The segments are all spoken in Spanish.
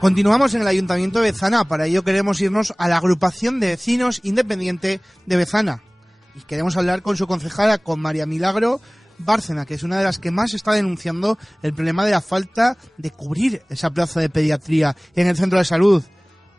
Continuamos en el Ayuntamiento de Bezana, para ello queremos irnos a la agrupación de vecinos independiente de Bezana. Y queremos hablar con su concejala, con María Milagro Bárcena, que es una de las que más está denunciando el problema de la falta de cubrir esa plaza de pediatría en el centro de salud.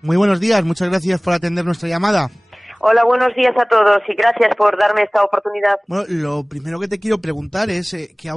Muy buenos días, muchas gracias por atender nuestra llamada. Hola, buenos días a todos y gracias por darme esta oportunidad. Bueno, lo primero que te quiero preguntar es eh, ¿qué,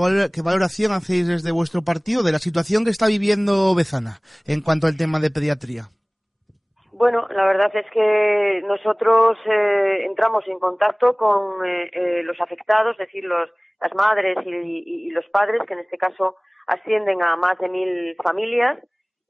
valoración hacéis desde vuestro partido de la situación que está viviendo Bezana en cuanto al tema de pediatría. Bueno, la verdad es que nosotros eh, entramos en contacto con eh, los afectados, es decir, los, las madres y, los padres, que en este caso ascienden a más de mil familias.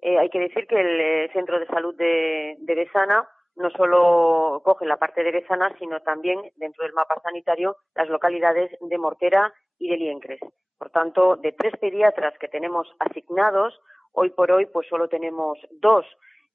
hay que decir que el Centro de Salud de, de Besana no solo coge la parte de Bezana, sino también dentro del mapa sanitario las localidades de Mortera y de Liencres. Por tanto, de tres pediatras que tenemos asignados, hoy por hoy pues solo tenemos dos.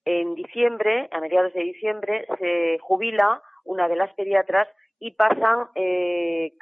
En diciembre, a mediados de diciembre, se jubila una de las pediatras y pasan eh,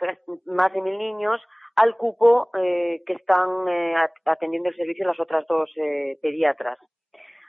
más de mil niños al cupo eh, que están eh, atendiendo el servicio las otras dos pediatras.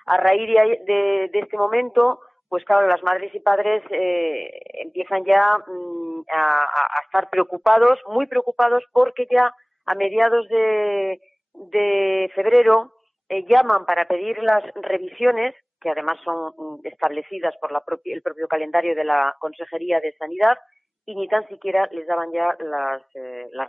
A raíz de este momento, pues claro, las madres y padres eh, empiezan ya mm, a, estar preocupados, muy preocupados, porque ya a mediados de, febrero eh, llaman para pedir las revisiones, que además son mm, establecidas por el propio calendario de la Consejería de Sanidad, y ni tan siquiera les daban ya las, eh, las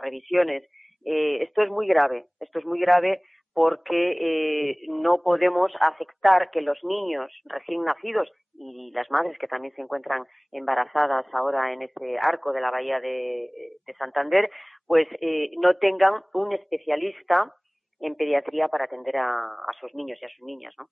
revisiones. esto es muy grave, esto es muy grave porque no podemos aceptar que los niños recién nacidos y las madres que también se encuentran embarazadas ahora en ese arco de la bahía de, Santander, pues eh, no tengan un especialista en pediatría para atender a, sus niños y a sus niñas, ¿no?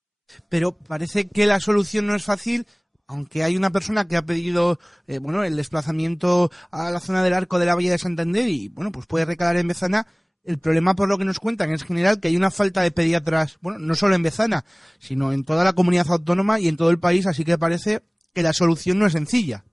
Pero parece que la solución no es fácil, aunque hay una persona que ha pedido, eh, bueno, el desplazamiento a la zona del arco de la bahía de Santander y, bueno, pues puede recalar en Bezana el problema, por lo que nos cuentan, es general que hay una falta de pediatras, bueno, no solo en Bezana, sino en toda la comunidad autónoma y en todo el país, así que parece que la solución no es sencilla.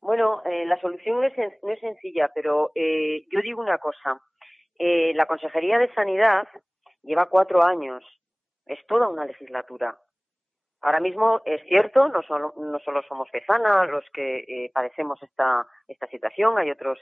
Bueno, eh, la solución no es, no es sencilla, pero eh, yo digo una cosa. Eh, la Consejería de Sanidad lleva cuatro años, es toda una legislatura. Ahora mismo es cierto, no solo, no solo somos Bezana los que padecemos esta, esta situación, hay otros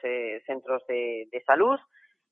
centros de, de salud,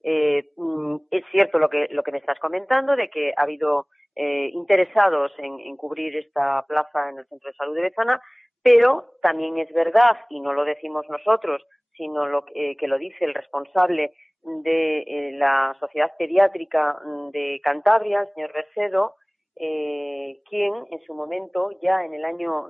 eh, mm, es cierto lo que, lo que me estás comentando, de que ha habido eh, interesados en, cubrir esta plaza en el Centro de Salud de Bezana, pero también es verdad, y no lo decimos nosotros, sino lo que, lo dice el responsable de eh, la Sociedad Pediátrica de Cantabria, el señor Bercedo, quien en su momento, ya en el año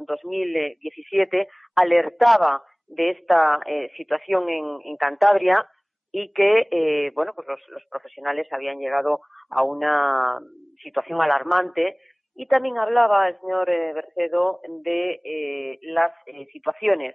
2017, alertaba de esta situación en Cantabria, y que eh, bueno pues los, profesionales habían llegado a una situación alarmante y también hablaba el señor eh, Bercedo de eh, las situaciones,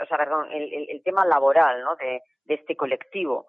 o sea, perdón, el, tema laboral ¿no? de, este colectivo.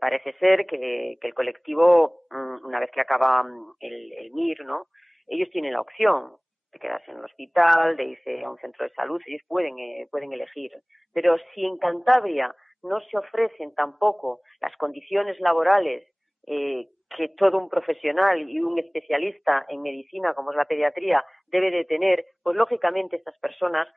parece ser que, el colectivo, mm, una vez que acaba mm, el, el MIR, ¿no? ellos tienen la opción de quedarse en el hospital, de irse a un centro de salud, ellos pueden, pueden elegir. Pero si en Cantabria no se ofrecen tampoco las condiciones laborales eh, que todo un profesional y un especialista en medicina, como es la pediatría, debe de tener, pues lógicamente estas personas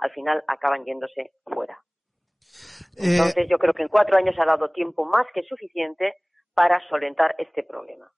al final acaban yéndose fuera. Eh, Entonces yo creo que en cuatro años ha dado tiempo más que suficiente para solventar este problema.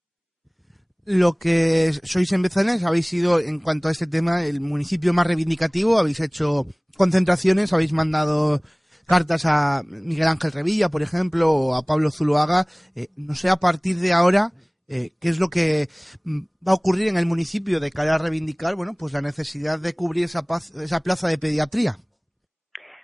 Lo que sois en Bezanes habéis sido, en cuanto a este tema, el municipio más reivindicativo, habéis hecho concentraciones, habéis mandado cartas a Miguel Ángel Revilla, por ejemplo, o a Pablo Zuluaga. Eh, no sé a partir de ahora eh, qué es lo que mm, va a ocurrir en el municipio de cara a reivindicar, bueno, pues la necesidad de cubrir esa, esa plaza de pediatría.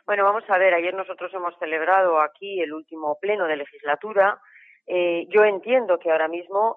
Bueno, vamos a ver, ayer nosotros hemos celebrado aquí el último pleno de legislatura. Eh, yo entiendo que ahora mismo,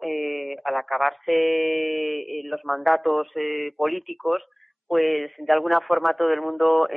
al acabarse los mandatos políticos, pues de alguna forma todo el mundo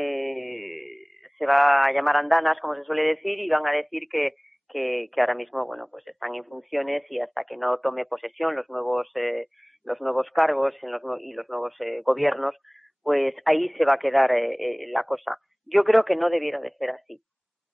se va a llamar andanas, como se suele decir, y van a decir que, que, ahora mismo, bueno, pues están en funciones y hasta que no tome posesión los nuevos, eh, los nuevos cargos y los nuevos eh, gobiernos, pues ahí se va a quedar eh, la cosa. Yo creo que no debiera de ser así.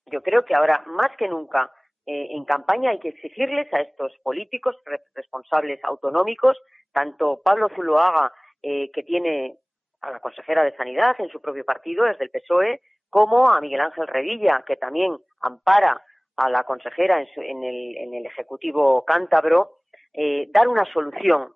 Yo creo que ahora, más que nunca, en campaña hay que exigirles a estos políticos responsables autonómicos, tanto Pablo Zuloaga eh, que tiene a la consejera de Sanidad en su propio partido, desde el PSOE, como a Miguel Ángel Revilla, que también ampara a la consejera en, el, Ejecutivo cántabro, eh, dar una solución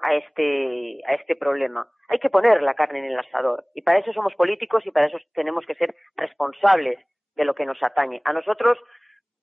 a este, a este problema. Hay que poner la carne en el asador y para eso somos políticos y para eso tenemos que ser responsables de lo que nos atañe. A nosotros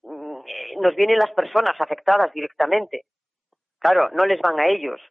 mm, eh, nos vienen las personas afectadas directamente. Claro, no les van a ellos.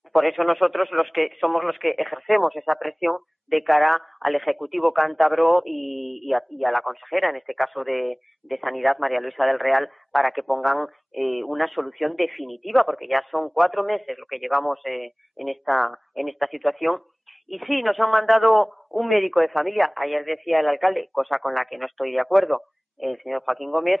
Por eso nosotros los que somos los que ejercemos esa presión de cara al Ejecutivo cántabro y, a, la consejera, en este caso de, Sanidad, María Luisa del Real, para que pongan eh, una solución definitiva, porque ya son cuatro meses lo que llevamos eh, en, esta, en esta situación. Y sí, nos han mandado un médico de familia. Ayer decía el alcalde, cosa con la que no estoy de acuerdo, el señor Joaquín Gómez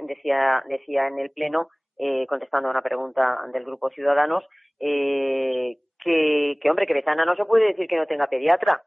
decía, decía en el Pleno, eh, contestando a una pregunta del Grupo Ciudadanos, eh, que, que, hombre, que Betana no se puede decir que no tenga pediatra,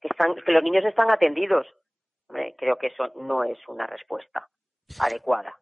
que, están, que los niños están atendidos. Hombre, creo que eso no es una respuesta adecuada.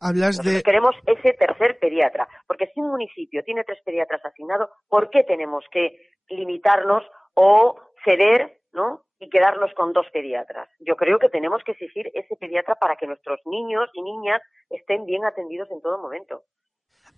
Hablas de... Queremos ese tercer pediatra, porque si un municipio tiene tres pediatras asignados, ¿por qué tenemos que limitarnos o ceder, ¿no? Y quedarnos con dos pediatras. Yo creo que tenemos que exigir ese pediatra para que nuestros niños y niñas estén bien atendidos en todo momento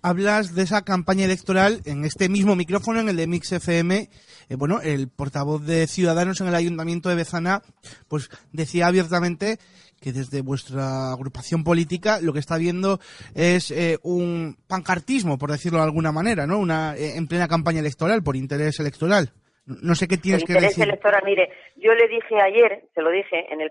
hablas de esa campaña electoral en este mismo micrófono, en el de Mix FM. Eh, bueno, el portavoz de Ciudadanos en el Ayuntamiento de Bezana, pues decía abiertamente que desde vuestra agrupación política lo que está viendo es eh, un pancartismo, por decirlo de alguna manera, ¿no? Una eh, en plena campaña electoral, por interés electoral. No sé qué tienes que decir. electoral, mire, yo le dije ayer, se lo dije en el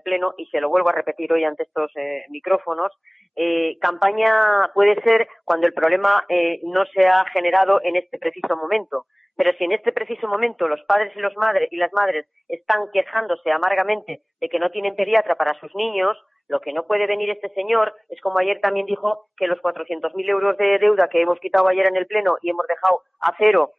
Pleno y se lo vuelvo a repetir hoy ante estos micrófonos, eh, campaña puede ser cuando el problema eh, no se ha generado en este preciso momento. Pero si en este preciso momento los padres y, los madres, y las madres están quejándose amargamente de que no tienen pediatra para sus niños, lo que no puede venir este señor es como ayer también dijo que los 400.000 euros de deuda que hemos quitado ayer en el Pleno y hemos dejado a cero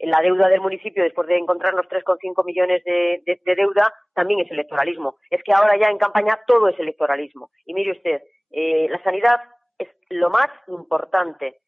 la deuda del municipio después de encontrar los 3,5 millones de, de, deuda también es electoralismo. Es que ahora ya en campaña todo es electoralismo. Y mire usted, eh, la sanidad es lo más importante.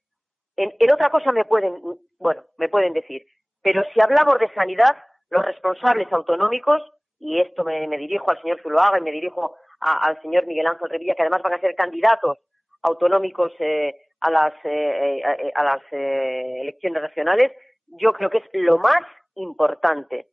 En, otra cosa me pueden, bueno, me pueden decir, pero si hablamos de sanidad, los responsables autonómicos, y esto me, dirijo al señor Zuloaga y me dirijo al señor Miguel Ángel Revilla, que además van a ser candidatos autonómicos eh, a las, eh, a las elecciones regionales, yo creo que es lo más importante.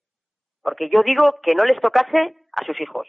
Porque yo digo que no les tocase a sus hijos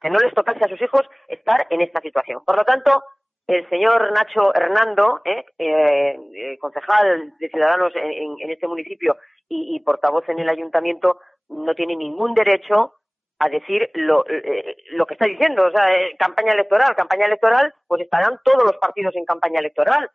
que no les tocase a sus hijos estar en esta situación. Por lo tanto, el señor Nacho Hernando, eh, eh, eh concejal de Ciudadanos en, este municipio y, portavoz en el ayuntamiento, no tiene ningún derecho a decir lo, eh, lo que está diciendo. O sea, campaña electoral, campaña electoral, pues estarán todos los partidos en campaña electoral.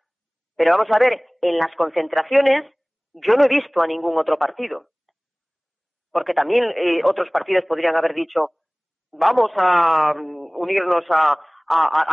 Pero vamos a ver, en las concentraciones yo no he visto a ningún otro partido. Porque también otros partidos podrían haber dicho, vamos a mm, unirnos a,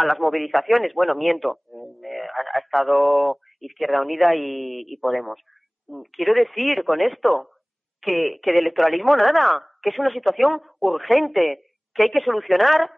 las movilizaciones. Bueno, miento, eh, ha, estado Izquierda Unida y, Podemos. Mm, quiero decir con esto que, que de electoralismo nada, que es una situación urgente, que hay que solucionar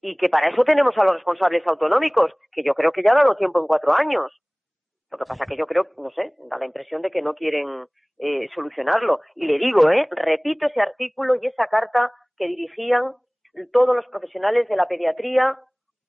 y que para eso tenemos a los responsables autonómicos, que yo creo que ya ha dado tiempo en cuatro años. Lo que pasa que yo creo, no sé, da la impresión de que no quieren eh, solucionarlo. Y le digo, eh, repito ese artículo y esa carta que dirigían todos los profesionales de la pediatría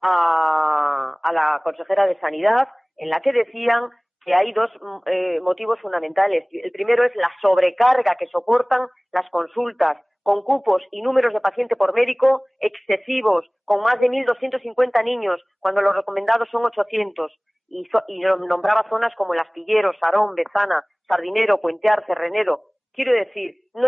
a, la consejera de Sanidad, en la que decían que hay dos mm, eh, motivos fundamentales. El primero es la sobrecarga que soportan las consultas con cupos y números de paciente por médico excesivos, con más de 1.250 niños, cuando los recomendados son 800. Y, y nombraba zonas como El Astillero, Sarón, Bezana, Sardinero, Puentear, Cerrenero. Quiero decir, no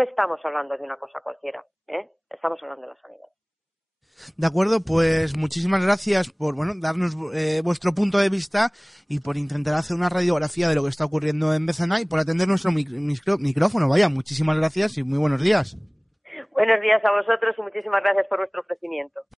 estamos hablando de una cosa cualquiera, ¿eh? estamos hablando de la sanidad. De acuerdo, pues muchísimas gracias por bueno darnos eh, vuestro punto de vista y por intentar hacer una radiografía de lo que está ocurriendo en Bezana y por atender nuestro micrófono. Vaya, muchísimas gracias y muy buenos días. Buenos días a vosotros y muchísimas gracias por vuestro ofrecimiento.